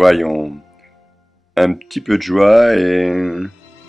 Voyons. Un petit peu de joie et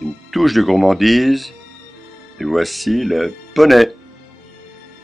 une touche de gourmandise. Et voici le poney.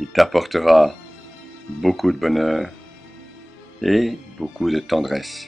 Il t'apportera beaucoup de bonheur et beaucoup de tendresse.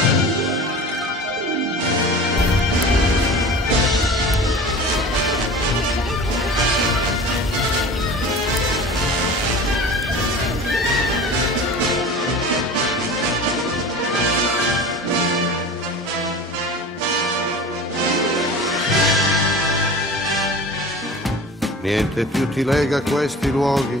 Niente più ti lega questi luoghi,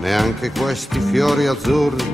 neanche questi fiori azzurri.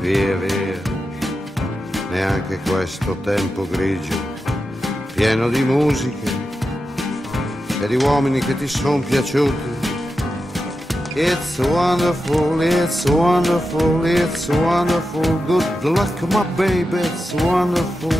Via, via, neanche questo tempo grigio, pieno di musiche e di uomini che ti sono piaciuti. It's wonderful, it's wonderful, it's wonderful. Good luck, my baby, it's wonderful,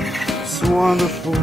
it's wonderful,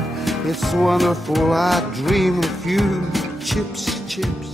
it's wonderful. I dream of you, chips, chips.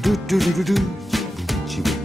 Do do do do do, chiboom,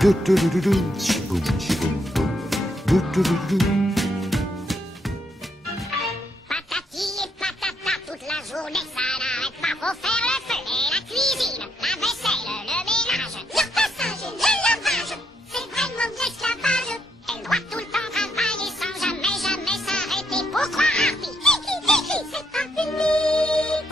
do do do do do, chiboom, chiboom, boom. Do do do do. Patati et patata toute la journée, ça n'arrête pas. Faut faire le feu et la cuisine,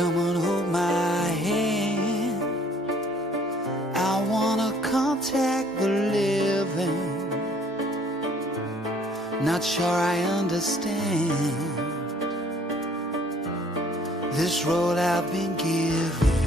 Come and hold my hand. I wanna contact the living. Not sure I understand this role I've been given.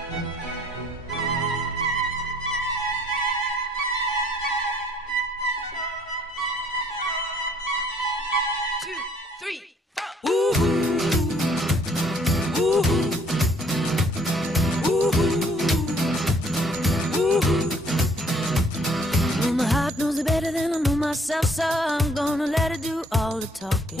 The talking.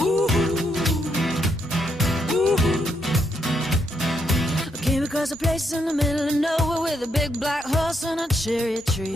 I came across a place in the middle of nowhere with a big black horse and a cherry tree.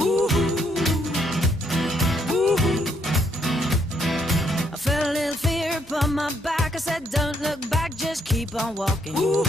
I felt a little fear upon my back. I said, Don't look back, just keep on walking. But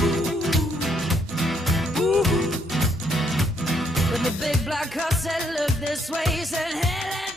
the big black horse said, Look this way. He said, Hey,